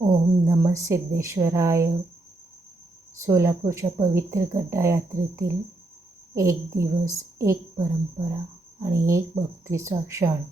ओम नम सिद्धेश्वराय. सोलापूरच्या पवित्र गड्डा यात्रेतील एक दिवस एक परंपरा आणि एक भक्तीचा क्षण.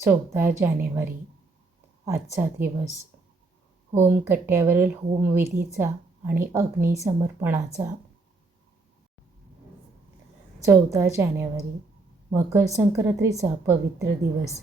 चौदा जानेवारी आजचा दिवस. होम कट्ट्यावरील होमविधीचा आणि अग्निसमर्पणाचा चौदा जानेवारी मकर संक्रांतीचा पवित्र दिवस.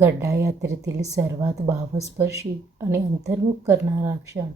गड्डा यात्रेतील सर्वात भावस्पर्शी आणि अंतर्मुख करणारा क्षण.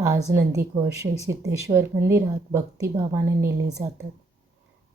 आज नंदीकोर श्री सिद्धेश्वर मंदिरात भक्तिभावाने नेले जातात.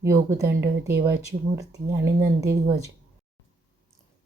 योगदंड देवाची मूर्ती आणि नंदीध्वज.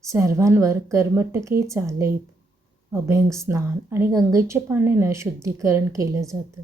सर्वांवर कर्मटकेचा लेप अभ्यंग स्नान आणि गंगेच्या पाण्यानं शुद्धीकरण केलं जातं.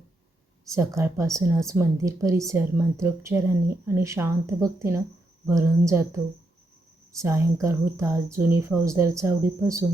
सकाळपासूनच मंदिर परिसर मंत्रोपचारांनी आणि शांत भक्तीनं भरून जातो. सायंकाळ होताच जुनी फौजदार चावडीपासून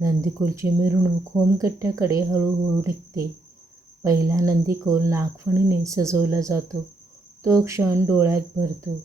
नंदीकोलची मिरवणूक होमकट्ट्याकडे हळूहळू निघते. पहिला नंदीकोल नागफणीने सजवला जातो. तो क्षण डोळ्यात भरतो.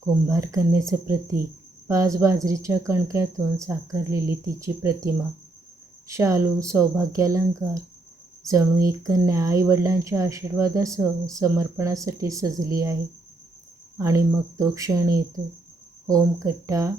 कुंभार कन्येचं प्रतीक पाच बाजरीच्या कणक्यातून साकारलेली तिची प्रतिमा. शालू सौभाग्यालंकार जणू एक कन्या आईवडिलांच्या आशीर्वादासह समर्पणासाठी सजली आहे. आणि मग तो क्षण येतो. होमकट्टा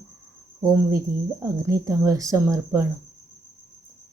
होमविधी अग्नितम समर्पण.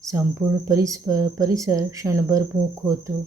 संपूर्ण परिसर परिसर क्षणभर मूक होतो.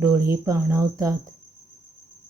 डोळे पाणावतात.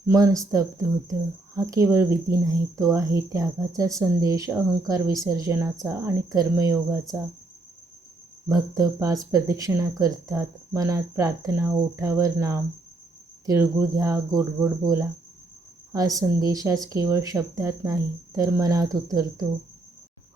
मन स्तब्ध होतं. हा केवळ विधी नाही तो आहे त्यागाचा संदेश अहंकार विसर्जनाचा आणि कर्मयोगाचा. भक्त पाच प्रदक्षिणा करतात. मनात प्रार्थना ओठावर नाम. तिळगुळ घ्या गोड गोड बोला. हा संदेशाच केवळ शब्दात नाही तर मनात उतरतो.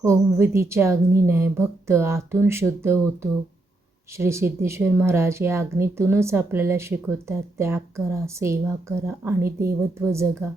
होमविधीच्या अग्नीने भक्त आतून शुद्ध होतो. श्री सिद्धेश्वर महाराज या अग्नीतूनच आपल्याला शिकवतात त्याग करा सेवा करा आणि देवत्व जगा.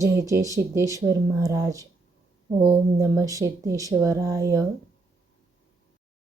जय जय सिद्धेश्वर महाराज. ओम नम सिद्धेश्वराय.